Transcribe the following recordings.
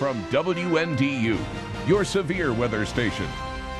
from WNDU, your severe weather station.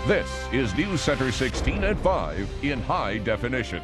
This is News Center 16 at 5 in high definition.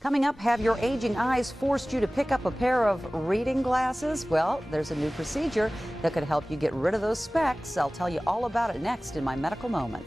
Coming up, have your aging eyes forced you to pick up a pair of reading glasses? Well, there's a new procedure that could help you get rid of those specs. I'll tell you all about it next in my medical moment.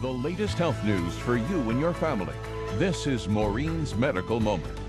The latest health news for you and your family. This is Maureen's Medical Moment.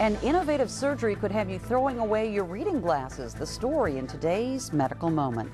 An innovative surgery could have you throwing away your reading glasses. The story in today's medical moment.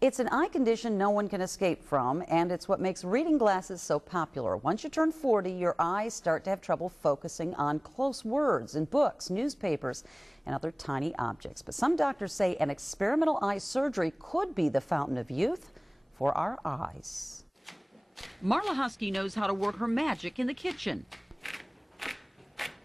It's an eye condition no one can escape from, and it's what makes reading glasses so popular. Once you turn 40, your eyes start to have trouble focusing on close words in books, newspapers, and other tiny objects. But some doctors say an experimental eye surgery could be the fountain of youth for our eyes. Marla Husky knows how to work her magic in the kitchen.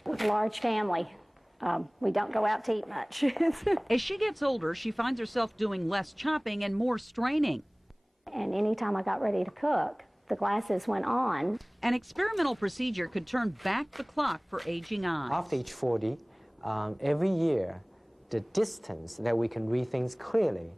With a large family, um, we don't go out to eat much. As she gets older, she finds herself doing less chopping and more straining. and anytime I got ready to cook, the glasses went on. An experimental procedure could turn back the clock for aging eyes. After age 40, um, every year, the distance that we can read things clearly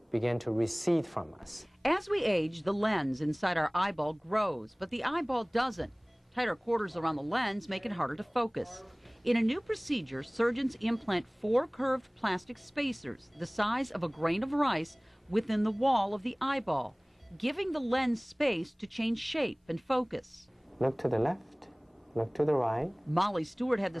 begin to recede from us. As we age, the lens inside our eyeball grows, but the eyeball doesn't. Tighter quarters around the lens make it harder to focus. In a new procedure, surgeons implant four curved plastic spacers the size of a grain of rice within the wall of the eyeball, giving the lens space to change shape and focus. Look to the left, look to the right. Molly Stewart had the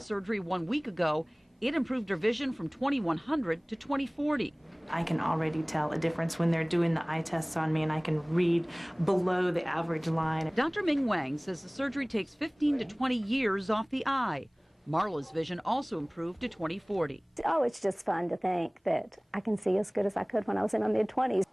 surgery one week ago. It improved her vision from 2100 to 2040. I can already tell a difference when they're doing the eye tests on me and I can read below the average line. Dr. Ming Wang says the surgery takes 15 to 20 years off the eye. Marla's vision also improved to 2040. Oh, it's just fun to think that I can see as good as I could when I was in my mid 20s.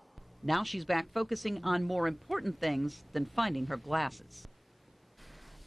Now she's back focusing on more important things than finding her glasses.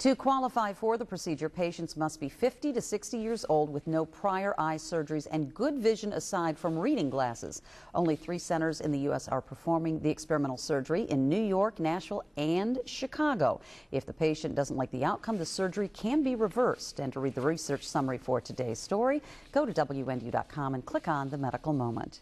To qualify for the procedure, patients must be 50 to 60 years old with no prior eye surgeries and good vision aside from reading glasses. Only three centers in the U.S. are performing the experimental surgery in New York, Nashville, and Chicago. If the patient doesn't like the outcome, the surgery can be reversed. And to read the research summary for today's story, go to WNDU.com and click on the medical moment.